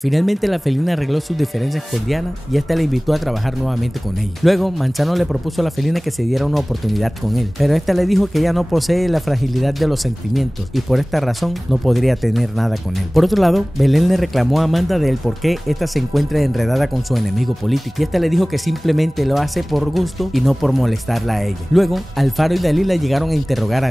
Finalmente la felina arregló sus diferencias con Diana y esta le invitó a trabajar nuevamente con ella. Luego, Manzano le propuso a la felina que se diera una oportunidad con él, pero esta le dijo que ella no posee la fragilidad de los sentimientos y por esta razón no podría tener nada con él. Por otro lado, Belén le reclamó a Amanda del por qué esta se encuentra enredada con su enemigo político y esta le dijo que simplemente lo hace por gusto y no por molestarla a ella. Luego, Alfaro y Dalila llegaron a interrogar a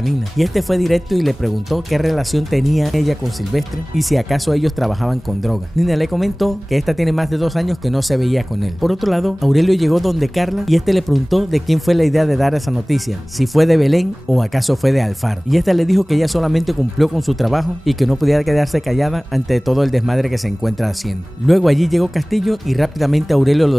Nina y este fue directo y le preguntó qué relación tenía ella con Silvestre y si acaso ellos trabajaban con droga. Nina le comentó que esta tiene más de dos años que no se veía con él. Por otro lado, Aurelio llegó donde Carla y este le preguntó de quién fue la idea de dar esa noticia, si fue de Belén o acaso fue de Alfaro. Y esta le dijo que ella solamente cumplió con su trabajo y que no podía quedarse callada ante todo el desmadre que se encuentra haciendo. Luego allí llegó Castillo y rápidamente Aurelio lo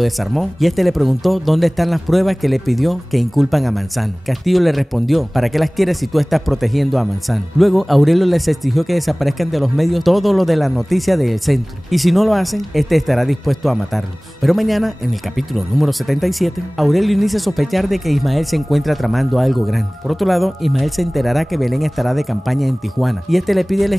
desarmó y este le preguntó dónde están las pruebas que le pidió que inculpan a Manzano. Castillo le respondió, ¿para qué las quieres si tú estás protegiendo a Manzano? Luego Aurelio les exigió que desaparezcan de los medios todo lo de la noticia del centro y no lo hacen este estará dispuesto a matarlos. Pero mañana, en el capítulo número 77, Aurelio inicia a sospechar de que Ismael se encuentra tramando algo grande. Por otro lado, Ismael se enterará que Belén estará de campaña en Tijuana y este le pide al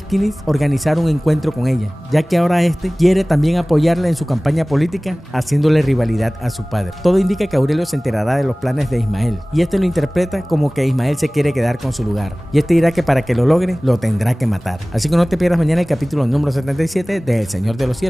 Skinny organizar un encuentro con ella, ya que ahora este quiere también apoyarla en su campaña política, haciéndole rivalidad a su padre. Todo indica que Aurelio se enterará de los planes de Ismael y este lo interpreta como que Ismael se quiere quedar con su lugar y este dirá que para que lo logre lo tendrá que matar. Así que no te pierdas mañana el capítulo número 77 de El Señor de los